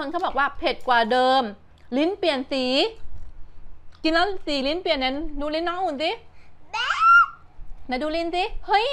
คนเขาบอกว่าเผ็ดกว่าเดิม ลิ้นเปลี่ยนสี กินแล้วสีลิ้นเปลี่ยนนั้นดูลิ้นน้องอุ่นสิไหนดูลิ้นสิเฮ้ย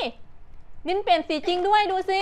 ลิ้นเปลี่ยนสีจริงด้วยดูสิ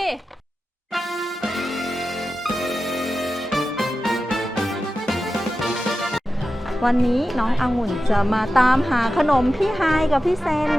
วันนี้น้ององุ่นจะมาตามหาขนมพี่ไฮายกับพี่เซน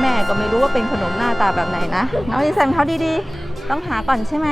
แม่ก็ไม่รู้ว่าเป็นขนมหน้าตาแบบไหนนะน้องพี่เซนเขาดีๆ ต้องหาก่อนใช่ไหม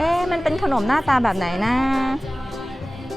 เอ๊ะมันเป็นขนมหน้าตาแบบไหนนะ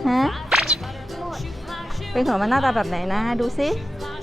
ฮะเป็นขนมหน้าตาแบบไหนนะ ดูสิ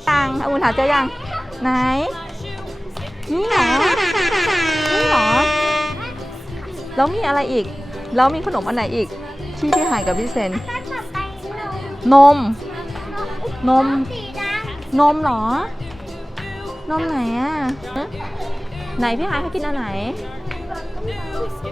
ตังอุ่นหาเจอยังไหนนี่เหรอนี่เหรอแล้วมีอะไรอีกแล้วมีขนมอันไหนอีก ที่พี่ไฮายกับพี่เซนนม นม นมหรอ นมไหนอะฮะไหนพี่ไฮายเขากินอันไหน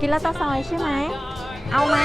กินลัตตาซอยใช่ไหม เอาไหม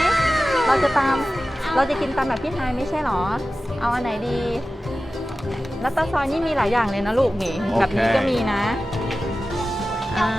เราจะตาม เราจะกินตามแบบพี่ไฮายไม่ใช่เหรอ เอาอันไหนดีลัตตาซอยนี่มีหลายอย่างเลยนะลูกนี่แบบนี้ก็มีนะ อ่า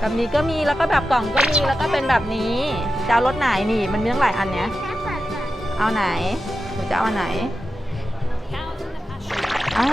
แบบนี้ก็มีแล้วก็แบบกล่องก็มีแล้วก็เป็นแบบนี้จะเอารสไหนนี่ มันมีตั้งหลายอันเนี้ย เอาไหนหนูจะเอาอันไหน อ่า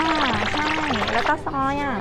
ใช่ แล้วก็ซอยอะ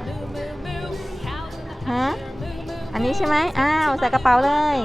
ฮะ อันนี้ใช่ไหมอ้าวใส่กระเป๋าเลย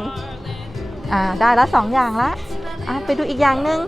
อ่าได้แล้วสองอย่างละอะไปดูอีกอย่างหนึ่ง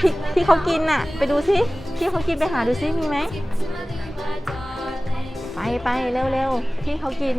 ที่ที่เขากินน่ะ ไปดูสิที่เขากินไปหาดูสิมีไหมไปไปเร็วเร็วที่เขากิน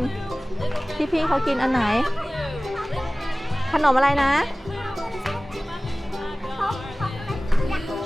ที่พี่เขากินอันไหน ขนมอะไรนะ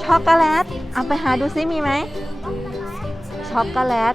ช็อกโกแลตเอาไปหาดูซิมีไหมช็อกโกแลต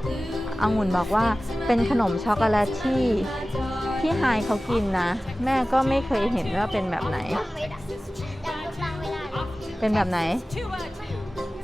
องุ่นบอกว่าเป็นขนมช็อกโกแลตที่ พี่ไฮายเขากินนะ แม่ก็ไม่เคยเห็นว่าเป็นแบบไหน เป็นแบบไหน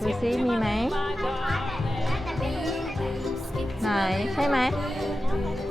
ดูซิมีไหมไหนใช่ไหม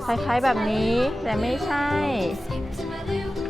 คล้ายๆแบบนี้แต่ไม่ใช่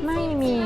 ไม่มี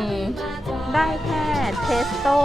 ได้แค่เทสโต้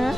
ฮะ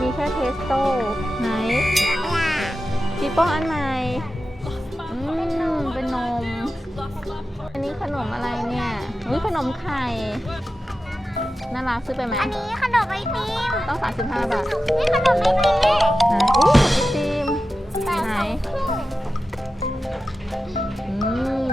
มีแค่เทสโต้ไหนปีโป้อันไหน นนี้ขนมอะไรเนี่ยอุ้ยขนมไข่ น่ารักซื้อไปไหมอันนี้ขนมไอติมต้อง35บาทนี่ขนมไอติมแม่ไหนอู้ไอติมแต่ไหนอืม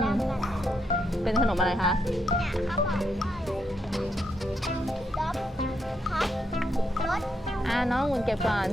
เป็นขนมอะไรคะเขาบอกว่าด็อบท็อปรสอ่าน้ององุ่นเก็บก่อน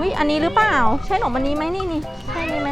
วิอันนี้หรือเปล่า ใช่ขนมอันนี้ไหมนี่นี่ใช่นี่ไหม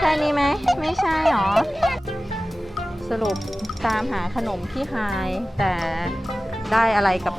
ใช่นี่ไหม ไม่ใช่หรอ สรุปตามหาขนมพี่ไฮายแต่ได้อะไรกับ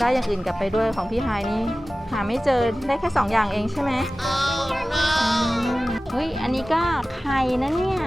ได้อย่างอื่นกลับไปด้วยของพี่ไฮายนี่หาไม่เจอได้แค่สองอย่างเองใช่ไหมอืมเฮ้ย อันนี้ก็ไข่นะเนี่ย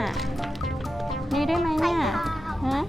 นี่ได้ไหมเนี่ยฮะ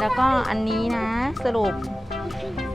แล้วก็อันนี้นะสรุป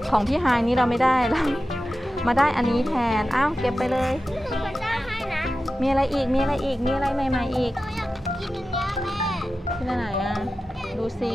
ของพี่ไฮายนี่เราไม่ได้เรามาได้อันนี้แทน อ้าวเก็บไปเลย มีอะไรอีก มีอะไรอีก มีอะไรใหม่ๆอีกหนูอยากกินอันเนี้ยแม่ที่ไหนอะ ดูสิ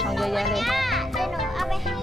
ของเยอะแยะเลยเดี๋ยวหนูเอาไปให้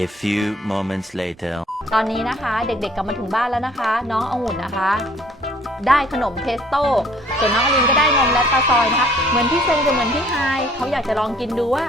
A few moments later. ตอนนี้นะคะเด็กๆกลับมาถึงบ้านแล้วนะคะ น้ององุ่นนะคะ ได้ขนมเทสโต้ส่วนน้องอลินก็ได้นมและตาซอยนะคะ เหมือนพี่เซนกับเหมือนพี่ไฮายเขาอยากจะลองกินดูว่า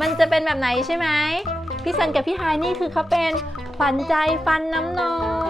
มันจะเป็นแบบไหนใช่ไหมพี่เซนกับพี่ไฮายนี่คือเขาเป็นขวัญใจฟันน้ำนม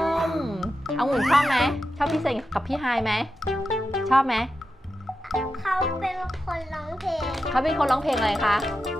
องุ่นชอบไหมชอบพี่เซนกับพี่ไฮายไหมชอบไหมเขาเป็นคนร้องเพลงเขาเป็นคนร้องเพลงอะไรคะ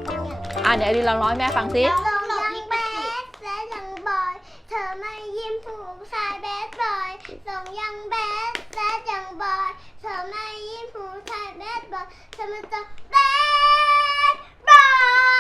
อย่างอะเดี๋ยวอลินลองร้องให้แม่ฟังสิส่งยังแบดและยังบอย เธอไม่ยิ้มถูกชายแบดบอยส่งยังแบดและยังบอย เธอไม่ยิ้มถูกชายแบดบอยเธอมันจะแบดบอ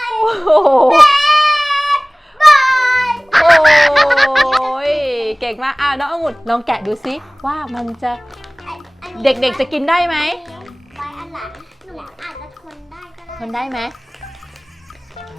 ยโอ้โหบ งมากอะน้ององุ่นลองแกะดูซิว่ามันจะเด็กๆจะกินได้ไหมไว้อันหลังหนูอาจจะทนได้ก็ได้ทนได้ไหม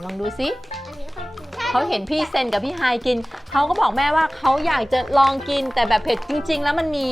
ลองดูซิอันนี้ค่อยกินเขาเห็นพี่เซนกับพี่ไฮายกินเขาก็บอกแม่ว่าเขาอยากจะลองกินแต่แบบเผ็ดจริง ๆ แล้วมันมี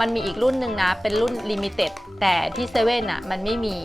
มันมีอีกรุ่นหนึ่งนะ เป็นรุ่นลิมิเต็ดแต่ที่เซเว่นอะมันไม่มี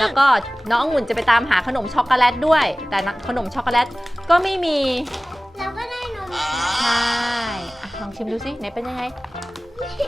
แล้วก็น้ององุ่นจะไปตามหาขนมช็อกโกแลตด้วย แต่ขนมช็อกโกแลตก็ไม่มีเราก็ได้นม ใช่อะลองชิมดูสิไหนเป็นยังไง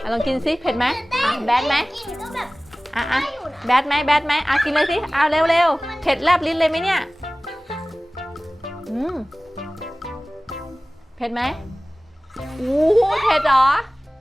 อะลองกินสิเผ็ดไหมอะแบดไหมกินก็แบบอะอะได้อยู่นะแบดไหมแบดไหมอะกินเลยสิเอาเร็วเร็วๆเผ็ดแลบลิ้นเลยไหมเนี่ยอืมเผ็ดไหมอู้หูเผ็ดเหรอ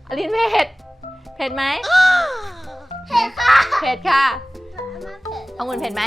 อลินเผ็ดเผ็ดไหมเผ็ดค่ะเผ็ดค่ะมาเผ็ดองุ่นเผ็ดไหม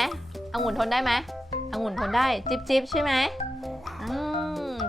องุ่นทนได้ไหมองุ่นทนได้ จิบจิบใช่ไหมอืม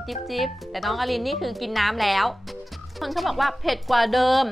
จิบจิบแต่น้องอลินนี่คือกินน้ำแล้ว คนเขาบอกว่าเผ็ดกว่าเดิม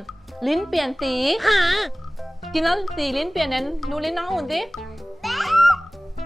ลิ้นเปลี่ยนสีกินแล้วสีลิ้นเปลี่ยนนั้นดูลิ้นน้องอุ่นสิ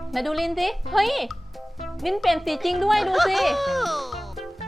ไหนดูลิ้นสิเฮ้ยลิ้นเปลี่ยนสีจริงด้วยดูสิ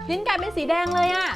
ลิ้นกลายเป็นสีแดงเลยอะ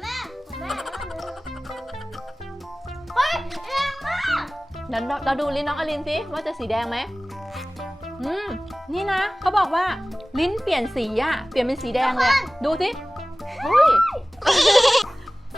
แม่แม่เฮ้ยแรงมากเดี๋ยวเราดูลิ้นน้องอลินสิว่าจะสีแดงไหมอืมนี่นะเขาบอกว่า ลิ้นเปลี่ยนสีอะเปลี่ยนเป็นสีแดงเลยอะดูสิเฮ้ย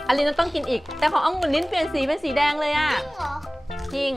อลินต้องกินอีก แต่ขององุ่นลิ้นเปลี่ยนสีเป็นสีแดงเลยอะจริงเหรอจริง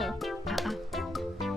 อะอะ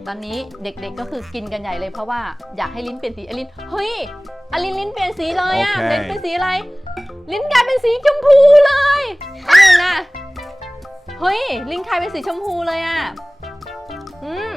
ตอนนี้เด็กๆก็คือกินกันใหญ่เลยเพราะว่าอยากให้ลิ้นเปลี่ยนสีอลินเฮ้ยอลินลิ้นเปลี่ยนสีเลยอะโอเค ลิ้นเป็นสีอะไร ลิ้นกลายเป็นสีชมพูเลยองุ่นน่ะเฮ้ยลิ้นกลายเป็นสีชมพูเลยอะอืม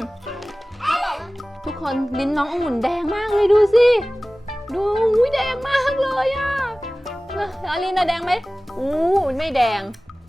ทุกคนลิ้นน้ององุ่นแดงมากเลยดูสิ ดูอุ้ยแดงมากเลยอะอลินน่ะแดงไหมอู้ไม่แดง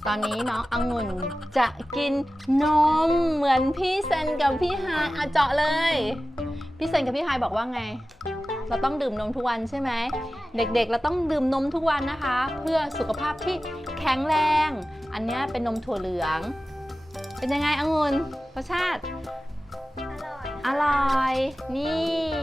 ตอนนี้น้ององุ่นจะกินนมเหมือนพี่เซนกับพี่ไฮายอะเจาะเลย พี่เซนกับพี่ไฮายบอกว่าไง เราต้องดื่มนมทุกวันใช่ไหม เด็กๆ เราต้องดื่มนมทุกวันนะคะ เพื่อสุขภาพที่แข็งแรง อันนี้เป็นนมถั่วเหลือง เป็นยังไงองุ่นรสชาติ อร่อย อร่อย นี่